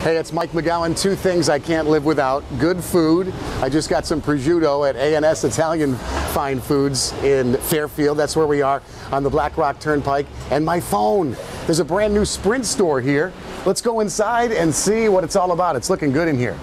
Hey, it's Mike McGowan. Two things I can't live without. Good food. I just got some prosciutto at A&S Italian Fine Foods in Fairfield. That's where we are on the Black Rock Turnpike. And my phone. There's a brand new Sprint store here. Let's go inside and see what it's all about. It's looking good in here.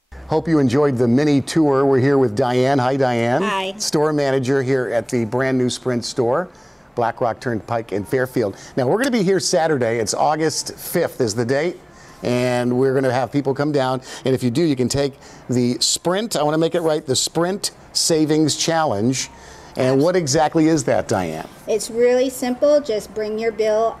Hope you enjoyed the mini tour. We're here with Diane. Hi, Diane. Hi. Store manager here at the brand new Sprint store, Black Rock Turnpike in Fairfield. Now, we're going to be here Saturday. It's August 5th is the date. And we're going to have people come down. And if you do, you can take the Sprint, I want to make it right, the Sprint Savings Challenge. And what exactly is that, Diane? It's really simple. Just bring your bill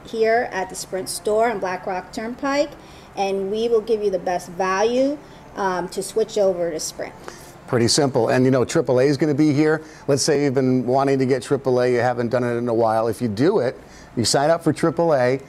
here at the Sprint store on Black Rock Turnpike, and we will give you the best value um, to switch over to Sprint. Pretty simple. And you know, AAA is going to be here. Let's say you've been wanting to get AAA, you haven't done it in a while. If you do it, you sign up for AAA.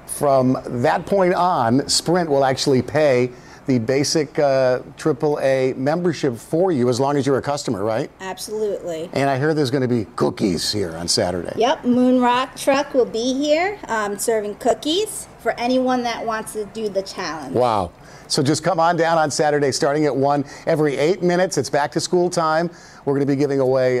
From that point on, Sprint will actually pay the basic uh, AAA membership for you as long as you're a customer, right? Absolutely. And I hear there's going to be cookies here on Saturday. Yep, Moon Rock Truck will be here um, serving cookies for anyone that wants to do the challenge. Wow. So just come on down on Saturday starting at 1 every eight minutes. It's back to school time. We're going to be giving away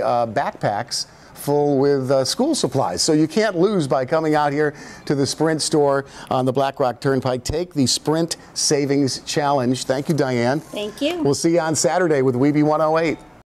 uh, backpacks full with uh, school supplies. So you can't lose by coming out here to the Sprint store on the Black Rock Turnpike. Take the Sprint Savings Challenge. Thank you, Diane. Thank you. We'll see you on Saturday with WEBE 108.